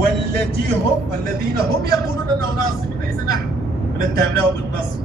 والتي هم الذين هم يقولون أنه ناصب ليس نحن. من اتهمناه بالنصب.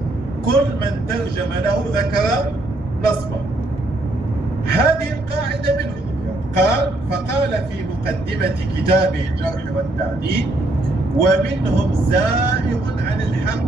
كل من ترجم له ذكر نصبه. هذه القاعدة منهم قال فقال في مقدمة كتابه الجرح والتعديل ومنهم زائغ عن الحق.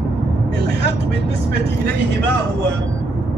الحق بالنسبة إليه ما هو؟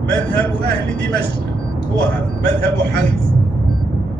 مذهب أهل دمشق. هو هذا مذهب حريص.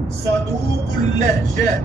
صدوق اللهجة.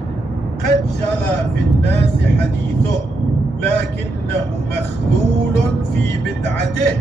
قد جرى في الناس حديثه لكنه مخذول في بدعته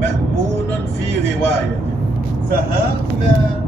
مأمون في روايته. فهؤلاء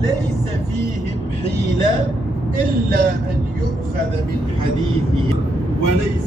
ليس فيهم حيلة إلا أن يؤخذ من حديثهم وليس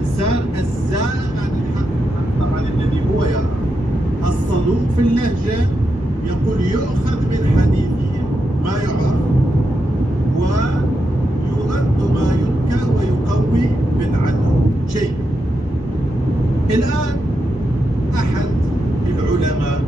الإنسان الزائغ عن الحق طبعا الذي هو يرى. الصدوق في اللهجة يقول يؤخذ من حديثه ما يعرف. ويرد ما ينكر ويقوي بدعته شيء الآن أحد العلماء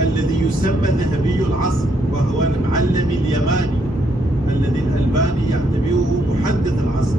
الذي يسمى ذهبي العصر وهو المعلم اليماني الذي الألباني يعتبره محدث العصر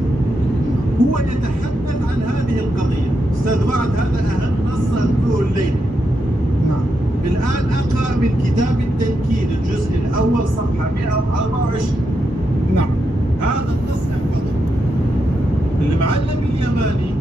هو يتحدث عن هذه القضية أستاذ بعد هذا أهم نص أذكره الليل نعم الآن أقرأ من كتاب التنكيل الجزء الأول صفحة 124 نعم. هذا النص أحفظه المعلم اليماني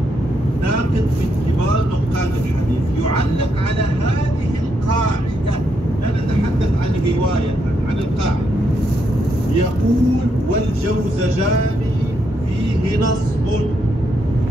ناقد من كبار نقاد الحديث يعلق على هذه القاعدة. لا نتحدث عن رواية عن القاعدة. يقول والجوزجاني فيه نصب.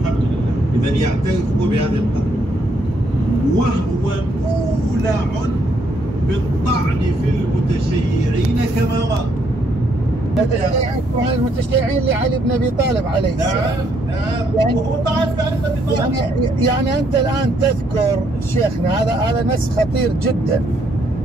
الحمد لله. إذا يعترف بهذه القضية وهو مولع بالطعن في المتشيعين كما مر. المتشيعين لعلي بن أبي طالب عليه نعم نعم. يعني- وهو طعن في علي بن أبي طالب. يعني يعني أنت الآن تذكر شيخنا هذا هذا نص خطير جدا.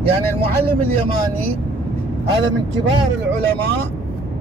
يعني المعلم اليماني هذا من كبار العلماء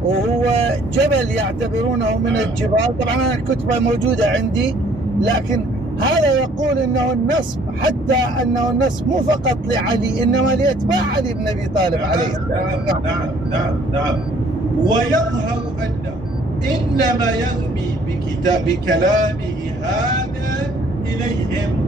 وهو جبل يعتبرونه من الجبال. طبعا أنا الكتبة موجودة عندي لكن هذا يقول إنه النصب حتى إنه النصب مو فقط لعلي إنما لإتباع علي بن أبي طالب عليه. نعم السلام نعم نعم نعم. ويظهر أنه إنما يرمي بكتاب بكلامه هذا إليهم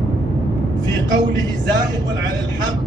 في قوله زائغ عن الحق.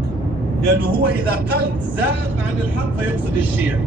لأنه هو إذا قال زائغ عن الحق فيقصد الشيعة.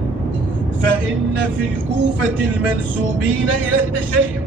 فإن في الكوفة المنسوبين إلى التشيع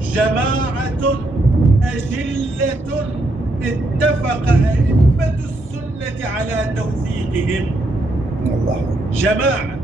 جماعة أجلة اتفق أئمة السنة على توثيقهم. الله. جماعة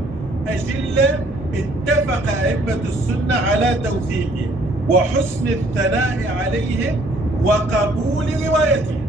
أجلة اتفق أئمة السنة على توثيقهم وحسن الثناء عليهم وقبول روايتهم.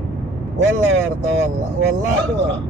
والله ورطة والله والله ورطة.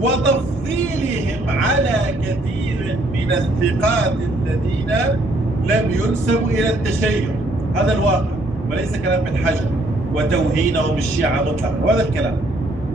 وتفضيلهم على كثير من الثقات الذين لم ينسبوا إلى التشيع. هذا الواقع. وليس كلام من حجر وتوهينهم الشيعة مطلقا وهذا الكلام.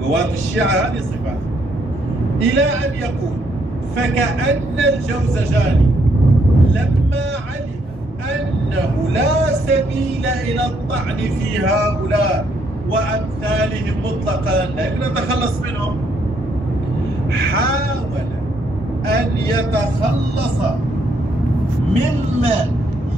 رواة الشيعة هذه صفات إلى أن يقول فكأن الجوزجاني لما علم أنه لا سبيل إلى الطعن في هؤلاء وأمثالهم مطلقا لا يمكن أن نتخلص منهم. حاول أن يتخلص مما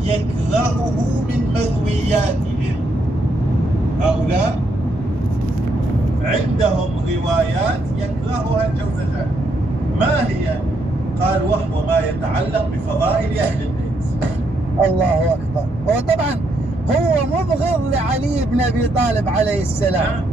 يكرهه من مروياتهم هؤلاء عندهم روايات يكرهها الجوزجاني ما هي؟ قال وهو ما يتعلق بفضائل أهل البيت. الله أكبر. هو طبعا هو مبغض لعلي بن أبي طالب عليه السلام.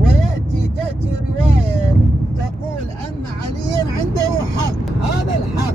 وياتي تأتي رواية تقول ان عليا عنده حق هذا الحق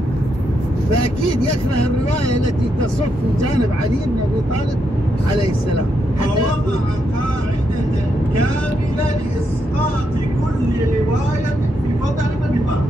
فأكيد يكره الرواية التي تصف جانب علي بن أبي طالب عليه السلام. فوضع قاعدة كاملة لإسقاط كل رواية في فضل ابن طالب.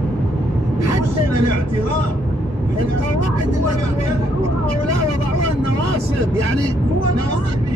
حتى الاعتراف القواعد التي يعترف وضعوها هؤلاء وضعوها النواصب يعني هو نواصب.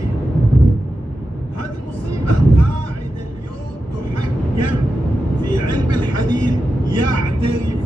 هذه مصيبة قاعدة اليوم تحكم في علم الحديث يعترفون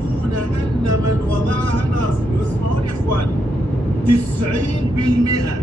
إخواني تسعين بالمئة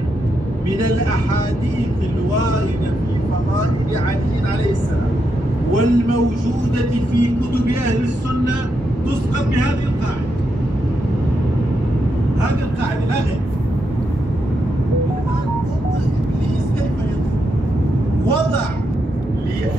من الأحاديث الواردة في فضائل علي عليه التي في كتب أهل السنة تسقط بهذه القاعدة. هذه القاعدة لا غير. إبليس كيف وضع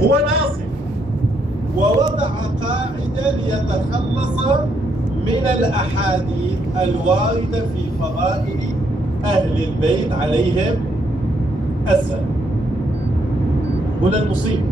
هو ناصب ووضع قاعدة ليتخلص من الأحاديث الواردة في فضائل أهل البيت عليهم السلام. هنا المصيبة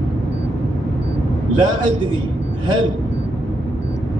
لا أدري هل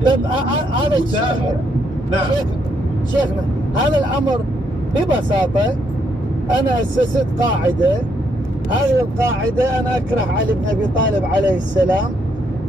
طيب هذا الشيخ. نعم. شيخنا هذا الأمر ببساطة أنا أسست قاعدة. هذه القاعدة أنا أكره علي بن أبي طالب عليه السلام.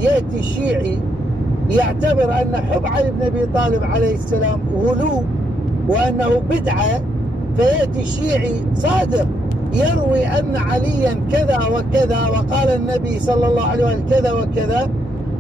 يأتي الشيعي يعتبر أن حب علي بن أبي طالب عليه السلام غلو وأنه بدعة فيأتي الشيعي صادق يروي أن عليا كذا وكذا وقال النبي صلى الله عليه وسلم كذا وكذا.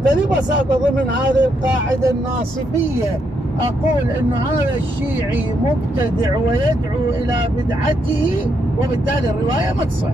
فببساطه ضمن هذه القاعدة الناصبيه أقول انه هذا الشيعي مبتدع ويدعو إلى بدعته وبالتالي الرواية ما تصح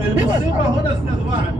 المصيبة هنا دقق